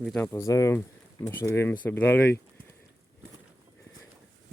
Witam, pozdrawiam. Maszerujemy sobie dalej.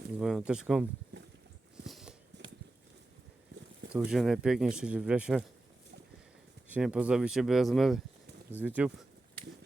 Z moją teczką. Tu gdzie najpiękniej, czyli w lesie. Chciałem pozdrowić Ciebie Razmer z YouTube.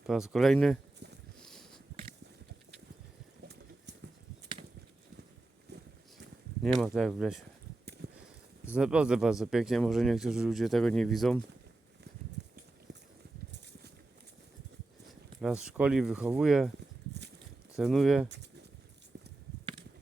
Po raz kolejny. Nie ma tak w lesie. Jest naprawdę bardzo pięknie, może niektórzy ludzie tego nie widzą. Raz szkoli, wychowuje, trenuje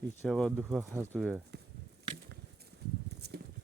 i ciało ducha hartuje.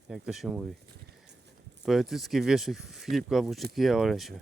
Jak to się mówi. Poetycki wierszyk Filipka Włóczykija o lesie.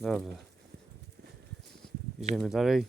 Dobra. Idziemy dalej.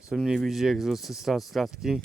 Co mnie widzi egzorcysta z klatki,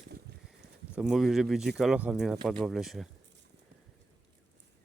to mówi, żeby dzika locha mnie napadła w lesie.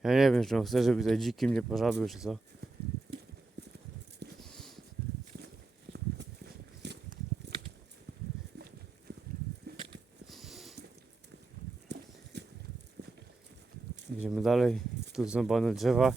Ja nie wiem, czy on chce, żeby te dziki mnie pożadły, czy co. Idziemy dalej. Tu są bane drzewa.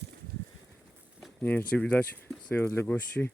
Nie wiem, czy widać z tej odległości.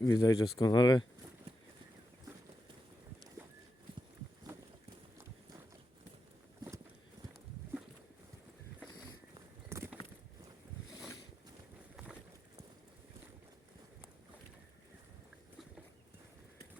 Widać doskonale.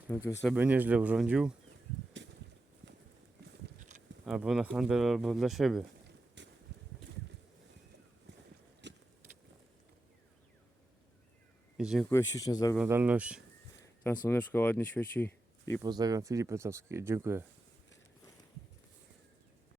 No to sobie nieźle urządził. Albo na handel, albo dla siebie. I dziękuję ślicznie za oglądalność. Tam słoneczko ładnie świeci. I pozdrawiam Filip Petowski. Dziękuję.